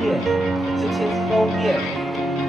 面，是签封面，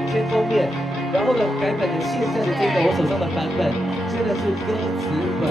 签封面，然后呢改版的现在的这个我手上的版本，现在是歌词本，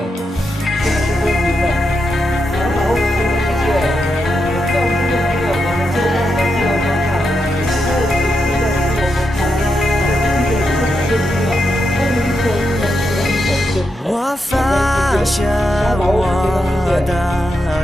签的是歌词本，很好，谢谢。在我们这边朋友，我们这边的自由广场，现在的这个自由广场，这个是很重要，那你们走走走走。我发现我的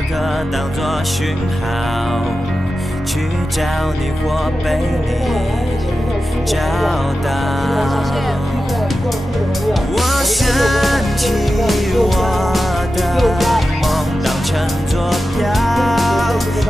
歌当作讯号，去找你或被你找到。我升起我的梦当成坐标，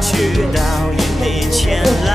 去导引你前来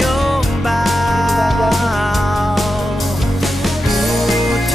拥抱。不同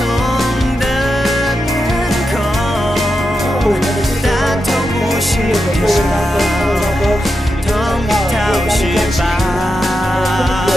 的面孔，但同步心跳，同一条翅膀。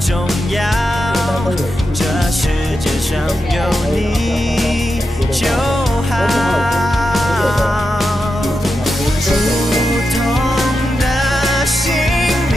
重要？这世界上有你就好。不同的姓名，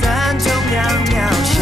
但同样渺小，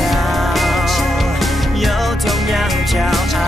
又同样骄傲。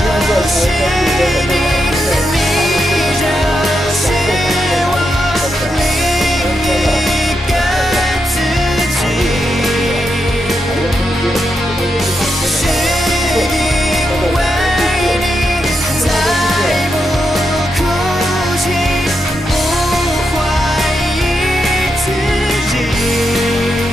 我就是你。